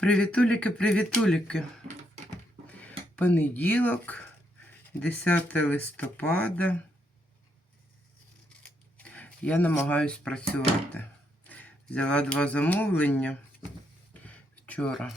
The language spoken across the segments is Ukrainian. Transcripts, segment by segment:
Привітуліки, привітуліки. Понеділок, 10 листопада. Я намагаюсь працювати. Взяла два замовлення вчора.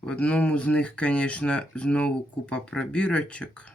В одному з них, звісно, знову купа пробірочок.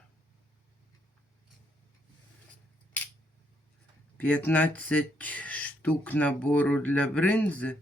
15 штук набору для бринзи.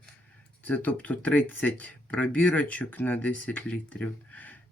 Це тобто 30 пробірочок на 10 літрів.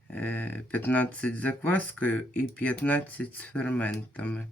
Е, 15 з закваскою і 15 з ферментами.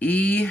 І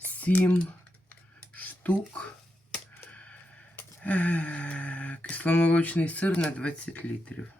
7 штук е, кисломолочний сир на 20 літрів.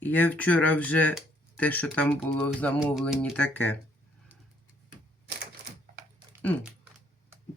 Я вчора вже те, що там було в замовленні таке.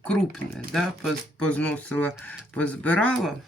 Крупне, да, позносила, позбирала.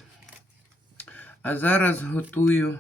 А зараз готую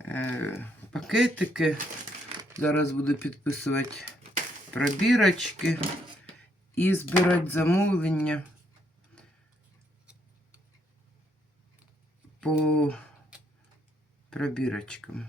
е, пакетики. Зараз буду підписувати пробірочки і збирати замовлення по пробірочкам.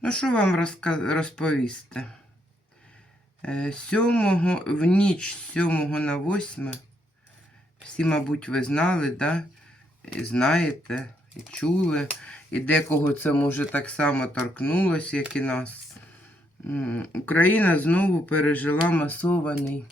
Ну, що вам розповісти? Е, 7, в ніч з 7 на 8, всі, мабуть, ви знали, да? І знаєте, і чули, і декого це може так само торкнулося, як і нас. Україна знову пережила масований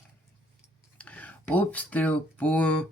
обстріл по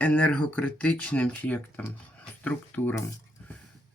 енергокритичним чи як там структурам.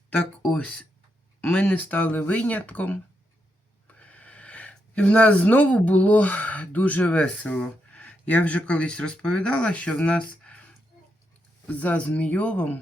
Так ось, ми не стали винятком. І в нас знову було дуже весело. Я вже колись розповідала, що в нас за Змійовом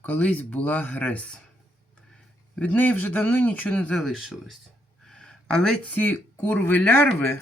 колись була ГРЕС. Від неї вже давно нічого не залишилось. Але ці курви-лярви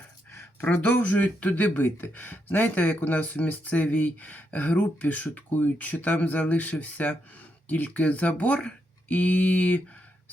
продовжують туди бити. Знаєте, як у нас у місцевій групі шуткують, що там залишився тільки забор і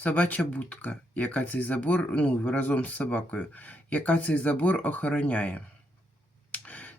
собача будка, яка цей забор, ну, разом з собакою, яка цей забор охороняє.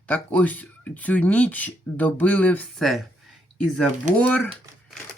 Так ось цю ніч добили все. І забор,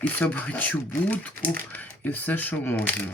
і собачу будку, і все, що можна.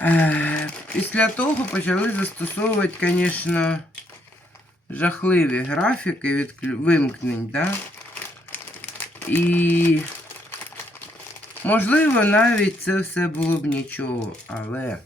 Е, Після того почали застосовувати, звісно, жахливі графіки відклю... вимкнень, да? І можливо, навіть це все було б нічого, але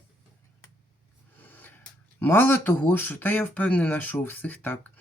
мало того, що, та я впевнена, що у всіх так,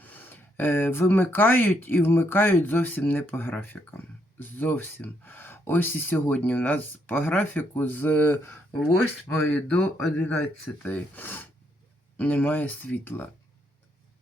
е, вимикають і вмикають зовсім не по графікам. Зовсім. Ось і сьогодні у нас по графіку з 8 до 11 немає світла.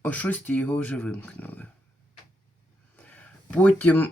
О 6 його вже вимкнули. Потім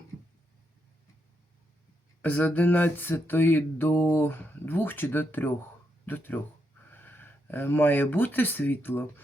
з 11 до 2 чи до 3, до 3 е, має бути світло.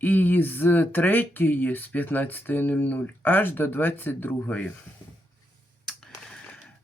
І з 3 з 15.00 аж до 22.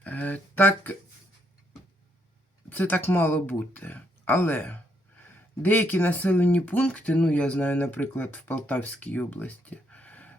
Е, Так, це так мало бути. Але деякі населені пункти, ну я знаю, наприклад, в Полтавській області,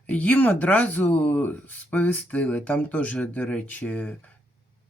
їм одразу сповістили, там теж, до речі,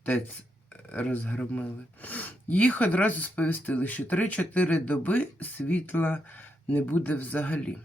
ТЕЦ розгромили. Їх одразу сповістили, що 3-4 доби світла не буде взагалі.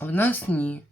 В нас ні.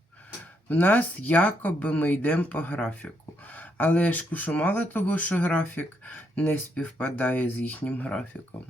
В нас якоби ми йдемо по графіку. Але я ж кажу, мало того, що графік не співпадає з їхнім графіком.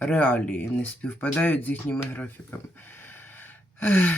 Реалії не співпадають з їхніми графіками.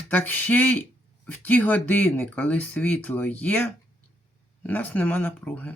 Так ще й в ті години, коли світло є, у нас нема напруги.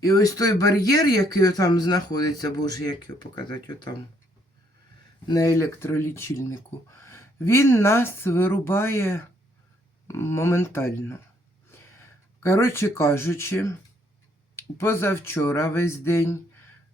І ось той бар'єр, який там знаходиться, боже, як його показати отам на електролічильнику, він нас вирубає моментально. Коротше кажучи, позавчора весь день,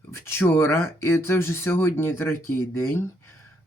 вчора, і це вже сьогодні третій день,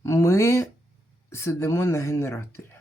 ми сидимо на генераторі.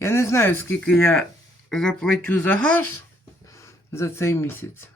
Я не знаю, скільки я заплатю за газ за цей місяць,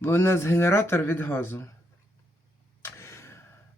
бо у нас генератор від газу.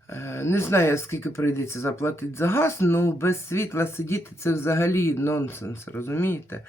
Е, Не знаю, скільки прийдеться заплатити за газ, але без світла сидіти це взагалі нонсенс, розумієте?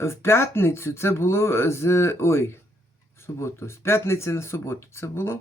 В п'ятницю це було з. Ой, в суботу. З п'ятниці на суботу це було.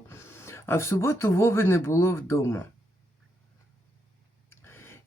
А в суботу Вови не було вдома.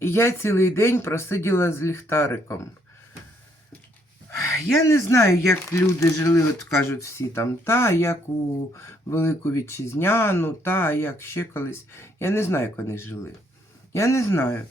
І я цілий день просиділа з ліхтариком. Я не знаю, як люди жили, от кажуть всі там, та, як у Велику Вітчизняну, та, як ще колись. Я не знаю, як вони жили. Я не знаю.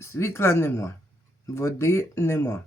Світла нема, води нема.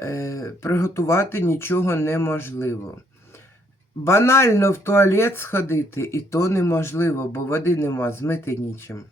Е, приготувати нічого неможливо. Банально в туалет сходити, і то неможливо, бо води нема, змити нічим.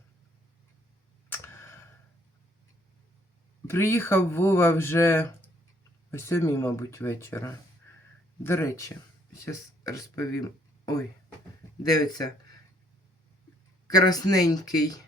Приїхав Вова вже о сьомій, мабуть, вечора. До речі, зараз розповім. Ой, дивиться, красненький,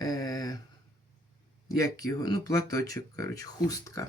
е, як його, ну, платочок, коротше, хустка,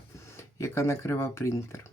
яка накрива принтер.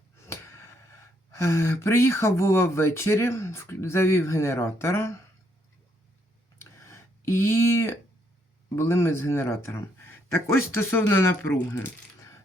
Е, приїхав Вова ввечері, завів генератора. І були ми з генератором. Так ось стосовно напруги.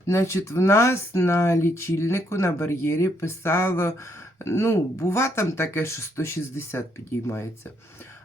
Значить, в нас на лічильнику на бар'єрі писало, ну, бува там таке, що 160 підіймається.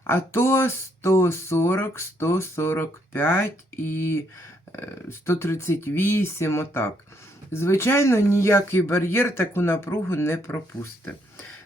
А то 140, 145 і е, 138, отак. Звичайно, ніякий бар'єр таку напругу не пропустить.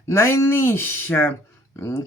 Найнижча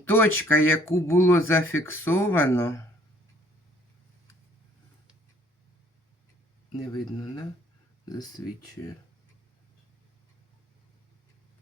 точка, яку було зафіксовано. Не видно, да? Засвічує.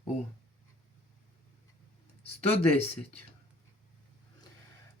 О. 110.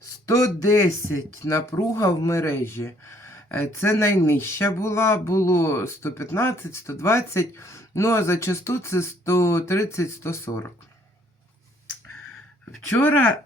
110 напруга в мережі. Е, Це найнижча була, було 115, 120, ну а зачасту це 130, 140. Вчора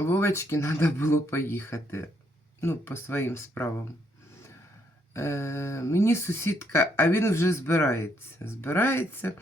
Вовочки треба було поїхати. Ну, по своїм справам. Е, мені сусідка, а він вже збирається. Збирається.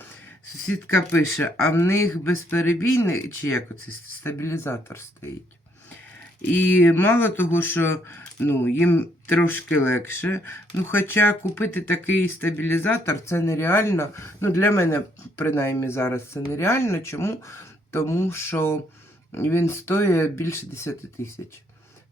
Сусідка пише, а в них безперебійний, чи як оце стабілізатор стоїть. І мало того, що ну, їм трошки легше. Ну, хоча купити такий стабілізатор це нереально. Ну, для мене, принаймні, зараз це нереально. Чому? Тому що він стоїть більше 10 тисяч.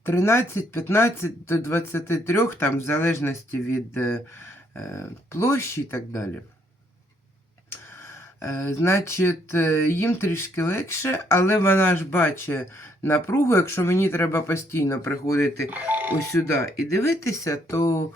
13, 15 до 23, там, в залежності від е, е, площі і так далі. Е, значить, їм трішки легше, але вона ж бачить напругу. Якщо мені треба постійно приходити ось сюди і дивитися, то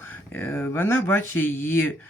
вона бачить її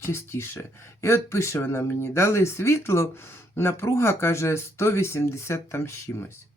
частіше. І от пише вона мені: дали світло, напруга каже 180 там чимось.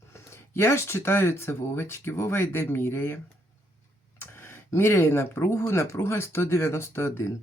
Я ж читаю це Вовочки, Вова йде міряє. Міряє напругу, напруга 191.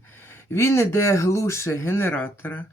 Він іде глуше генератора,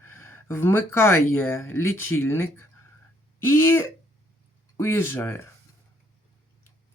вмикає лічильник і уїжджає.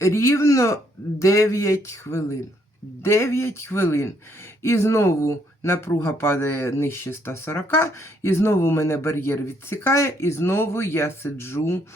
Рівно 9 хвилин. 9 хвилин. І знову напруга падає нижче 140, і знову мене бар'єр відсікає, і знову я сиджу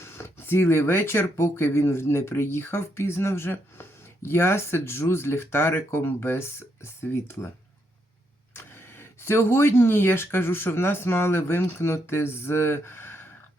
цілий вечір, поки він не приїхав пізно вже. Я сиджу з ліхтариком без світла. Сьогодні я ж кажу, що в нас мали вимкнути з е,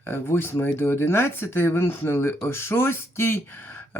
8 до 11, вимкнули о 6.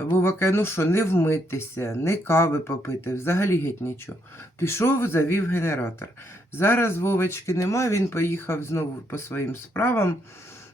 Вова ну що, не вмитися, не кави попити, взагалі геть нічого. Пішов, завів генератор. Зараз Вовочки нема, він поїхав знову по своїм справам.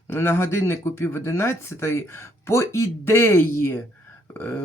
На годиннику пів 11. По ідеї е,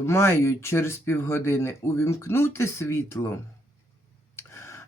мають через півгодини увімкнути світло.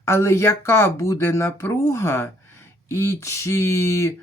Але яка буде напруга і чи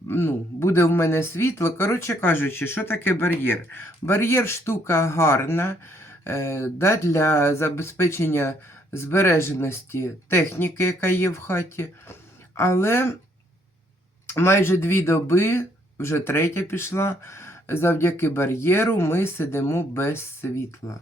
ну, буде в мене світло? Коротше кажучи, що таке бар'єр? Бар'єр штука гарна е, да, для забезпечення збереженості техніки, яка є в хаті. Але майже дві доби, вже третя пішла, завдяки бар'єру ми сидимо без світла.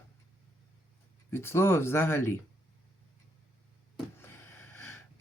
Від слова взагалі.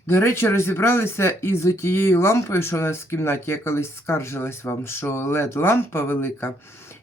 До речі, розібралися із тією лампою, що у нас в кімнаті. Я колись скаржилась вам, що LED-лампа велика.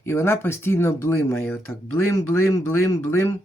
І вона постійно блимає. Отак блим, блим, блим, блим.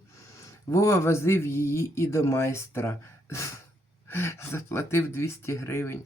Вова возив її і до майстра. Заплатив 200 гривень.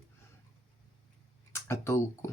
А толку?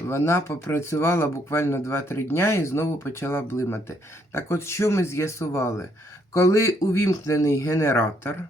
Вона попрацювала буквально 2-3 дня і знову почала блимати. Так от що ми з'ясували? Коли увімкнений генератор,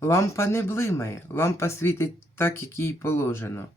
лампа не блимає, лампа світить так, як їй положено.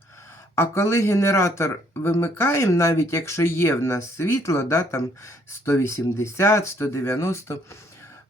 А коли генератор вимикаємо, навіть якщо є в нас світло, да, там 180, 190,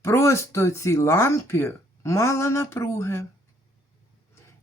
просто цій лампі мало напруги.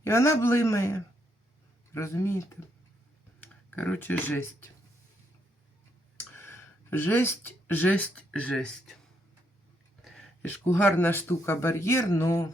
І вона блимає. Розумієте? Коротше, жесть. Жесть, жесть, жесть. Ішку гарна штука бар'єр, ну,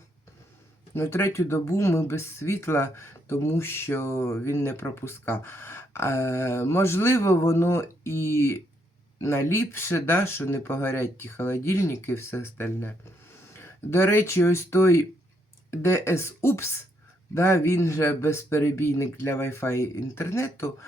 ну третю добу ми без світла, тому що він не пропускав. Е, можливо, воно і наліпше, да, що не погорять ті холодильники і все остальне. До речі, ось той DS-UPS, да, він же безперебійник для Wi-Fi інтернету.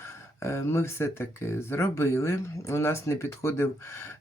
Е, Ми все-таки зробили. У нас не підходив.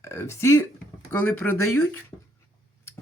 е, Всі, коли продають,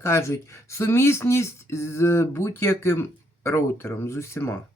кажуть, сумісність з будь-яким роутером, з усіма.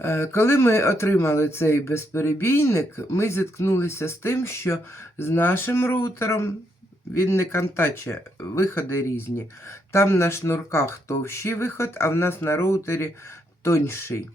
Е, Коли ми отримали цей безперебійник, ми зіткнулися з тим, що з нашим роутером він не контаче, виходи різні. Там на шнурках товщий виход, а в нас на роутері тонший.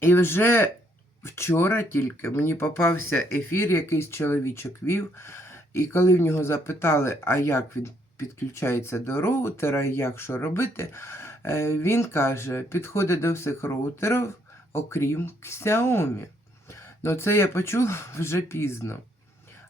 І вже вчора тільки мені попався ефір, якийсь чоловічок вів. І коли в нього запитали, а як він підключається до роутера як що робити, е, він каже, підходить до всіх роутерів, окрім Xiaomi. Ну, це я почула вже пізно.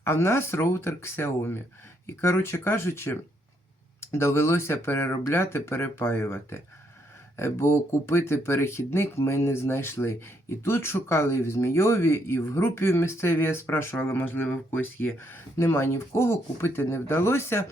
А в нас роутер Xiaomi. І, коротше кажучи, довелося переробляти, перепаювати. Е, Бо купити перехідник ми не знайшли. І тут шукали, і в Змійові, і в групі місцевій я спрашувала, можливо, в когось є. Нема ні в кого, купити не вдалося.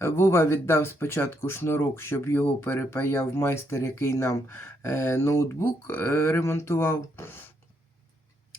Вова віддав спочатку шнурок, щоб його перепаяв майстер, який нам е, ноутбук е, ремонтував.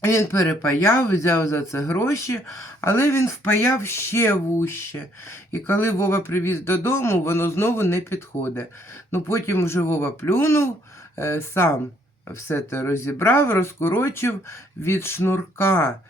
Він перепаяв, взяв за це гроші, але він впаяв ще вуще. І коли Вова привіз додому, воно знову не підходить. Ну потім вже Вова плюнув, е, сам все це розібрав, розкорочив від шнурка,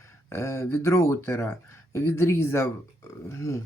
від роутера, відрізав ну,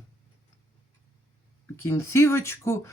кінцівочку,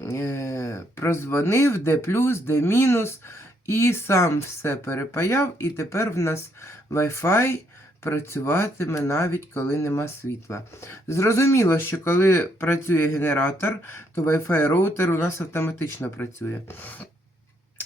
е, прозвонив, де плюс, де мінус. І сам все перепаяв, і тепер в нас Wi-Fi працюватиме навіть коли нема світла. Зрозуміло, що коли працює генератор, то Wi-Fi роутер у нас автоматично працює.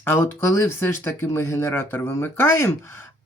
А от коли все ж таки ми генератор вимикаємо,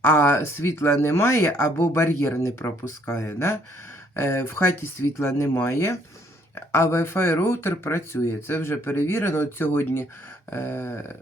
а світла немає, або бар'єр не пропускає, да? е, в хаті світла немає, а Wi-Fi роутер працює. Це вже перевірено. От сьогодні. Е,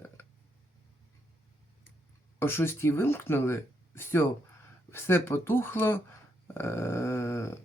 о 6 вимкнули, все, все потухло. Е,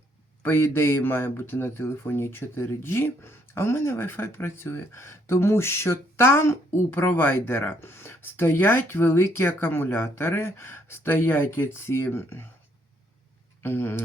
по ідеї, має бути на телефоні 4G, а в мене Wi-Fi працює. Тому що там у провайдера стоять великі акумулятори, стоять оці,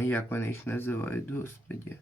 як вони їх називають, господі,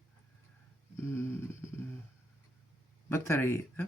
батареї, так?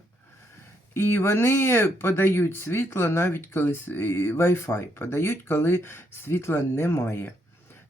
І вони подають світло навіть коли Wi-Fi подають, коли світла немає.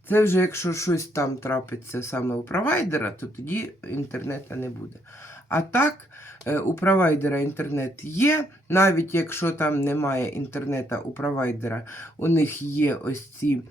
Це вже якщо щось там трапиться саме у провайдера, то тоді інтернету не буде. А так, е, у провайдера інтернет є, навіть якщо там немає інтернету у провайдера, у них є ось ці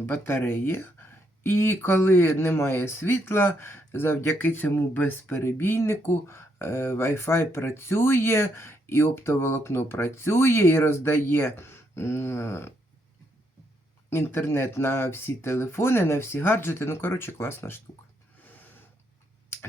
батареї. І коли немає світла, завдяки цьому безперебійнику е, Wi-Fi працює, і оптоволокно працює, і роздає інтернет на всі телефони, на всі гаджети. Ну, коротше, класна штука.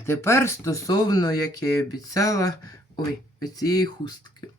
Тепер стосовно, як я і обіцяла, ой, цієї хустки.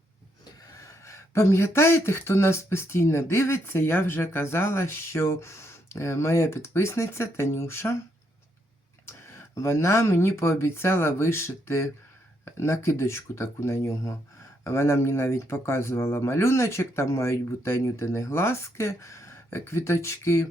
Пам'ятаєте, хто нас постійно дивиться, я вже казала, що моя підписниця Танюша, вона мені пообіцяла вишити накидочку таку на нього. Вона мені навіть показувала малюночок, там мають бути анютини глазки, е, квіточки.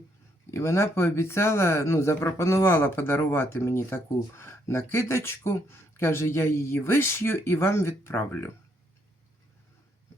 І вона пообіцяла, ну, запропонувала подарувати мені таку накидочку. Каже, я її вишью і вам відправлю.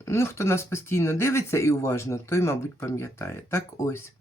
Ну, хто нас постійно дивиться і уважно, той, мабуть, пам'ятає. Так ось.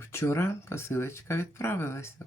Вчора посилочка відправилася.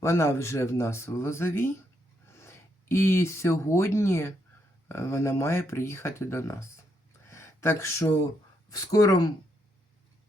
Вона вже в нас в Лозовій. І сьогодні е, вона має приїхати до нас. Так що в скорому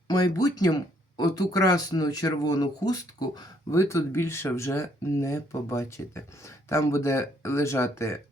майбутньому оту красну червону хустку ви тут більше вже не побачите. Там буде лежати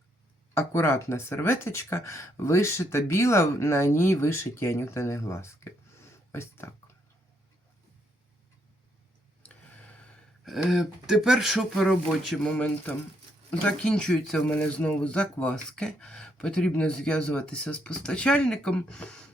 акуратна серветочка, вишита біла, на ній вишиті анютини глазки. Ось так. Тепер що по робочим моментам? Закінчуються в мене знову закваски. Потрібно зв'язуватися з постачальником,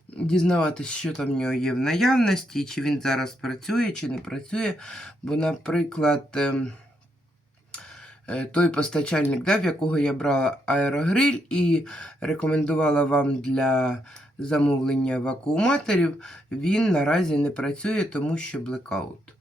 дізнаватися, що там в нього є в наявності, чи він зараз працює, чи не працює. Бо, наприклад, ем, е, той постачальник, да, в якого я брала аерогриль і рекомендувала вам для замовлення вакууматорів, він наразі не працює, тому що блекаут.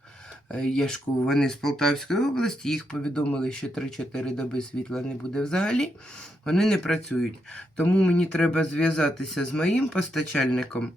Е, Єшку вони з Полтавської області, їх повідомили, що 3-4 доби світла не буде взагалі. Вони не працюють. Тому мені треба зв'язатися з моїм постачальником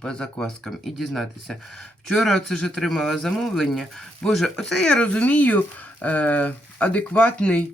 по закваскам і дізнатися. Вчора це ж отримала замовлення. Боже, оце я розумію е, адекватний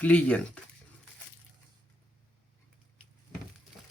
клієнт.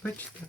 Бачите?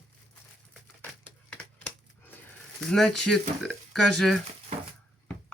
Значить, каже,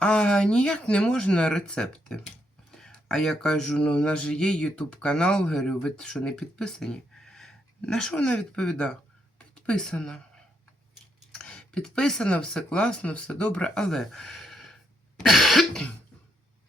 а ніяк не можна рецепти. А я кажу, ну, у нас же є YouTube канал, говорю, ви що не підписані? На що вона відповідає? Підписана. Підписано, все класно, все добре, але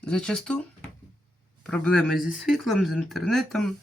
зачасту проблеми зі світлом, з інтернетом.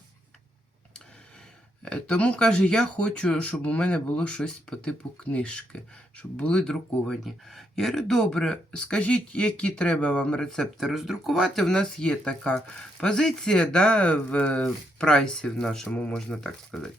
Е, Тому каже, я хочу, щоб у мене було щось по типу книжки, щоб були друковані. Я говорю, добре, скажіть, які треба вам рецепти роздрукувати. У нас є така позиція да, в прайсі в нашому, можна так сказати.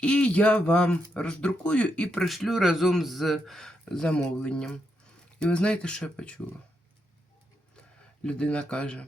І я вам роздрукую і пришлю разом з замовленням. І ви знаєте, що я почула? Людина каже: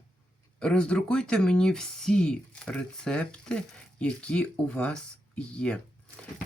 роздрукуйте мені всі рецепти, які у вас є.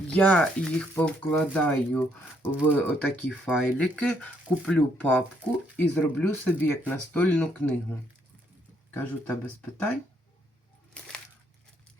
Я їх повкладаю в отакі файлики, куплю папку і зроблю собі як настольну книгу. Кажу, та без питань.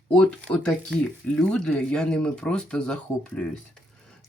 От отакі люди, я ними просто захоплююсь.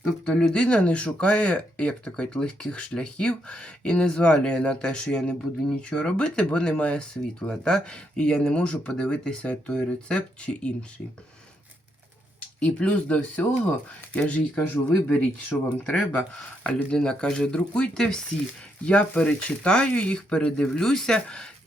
Тобто людина не шукає, як то кажуть, легких шляхів і не звалює на те, що я не буду нічого робити, бо немає світла. Да? І я не можу подивитися той рецепт чи інший. І плюс до всього, я ж їй кажу, виберіть, що вам треба. А людина каже, друкуйте всі. Я перечитаю їх, передивлюся,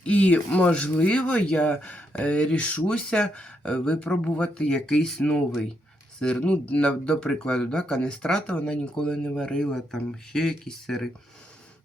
і, можливо, я е, рішуся е, випробувати якийсь новий сир. Ну, до прикладу, да, канестрата вона ніколи не варила, там ще якісь сири.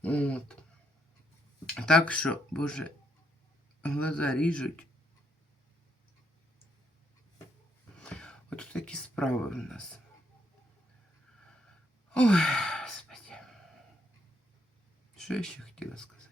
От. Так що, боже, глаза ріжуть. От такі справи в нас. Ой, господи. Що я ще хотіла сказати?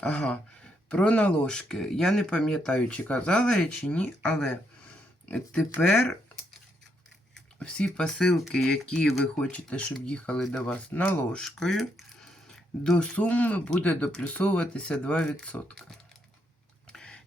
Ага, про наложки. Я не пам'ятаю, чи казала я, чи ні, але тепер всі посилки, які ви хочете, щоб їхали до вас наложкою, до суми буде доплюсовуватися 2%.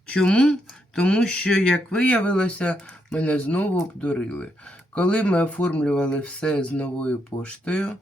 Чому? Тому що, як виявилося, мене знову обдурили. Коли ми оформлювали все з новою поштою,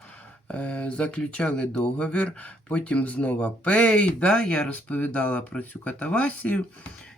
е, заключали договір, потім знову Pay, да, я розповідала про цю катавасію.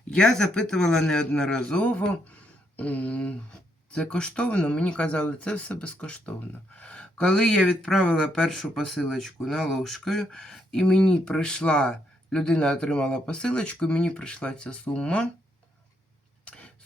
Я запитувала неодноразово, це коштовно, мені казали, це все безкоштовно. Коли я відправила першу посилочку наложкою, і мені прийшла, людина отримала посилочку, і мені прийшла ця сума.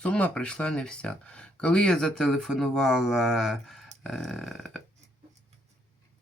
Сума прийшла не вся. Коли я зателефонувала е,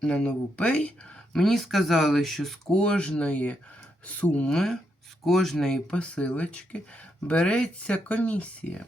на нову Pay, мені сказали, що з кожної суми, з кожної посилочки береться комісія.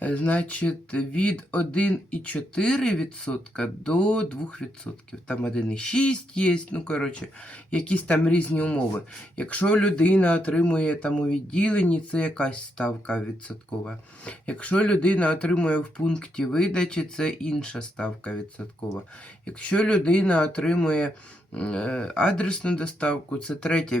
Е, Значить, від 1,4% до 2%. Там 1,6 є, ну, коротше, якісь там різні умови. Якщо людина отримує там у відділенні, це якась ставка відсоткова. Якщо людина отримує в пункті видачі, це інша ставка відсоткова. Якщо людина отримує е, адресну доставку, це третя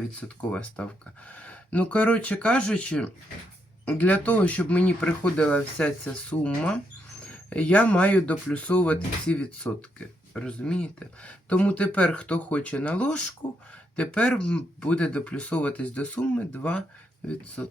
відсоткова ставка. Ну, коротше кажучи, для того, щоб мені приходила вся ця сума, я маю доплюсовувати ці відсотки. Розумієте? Тому тепер, хто хоче на ложку, тепер буде доплюсовуватись до суми 2%.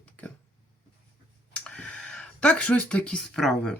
Так, щось такі справи.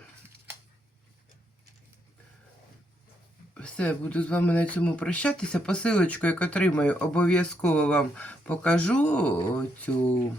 Все, буду з вами на цьому прощатися. Посилочку, як отримаю, обов'язково вам покажу цю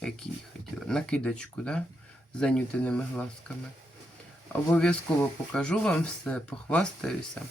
які хотіла, накидочку, да? з занютеними глазками. Обов'язково покажу вам все, похвастаюся.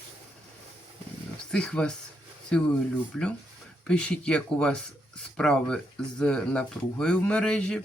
Всіх вас цілую, люблю. Пишіть, як у вас справи з напругою в мережі.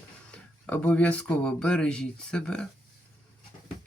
Обов'язково бережіть себе.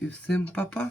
І всім па-па.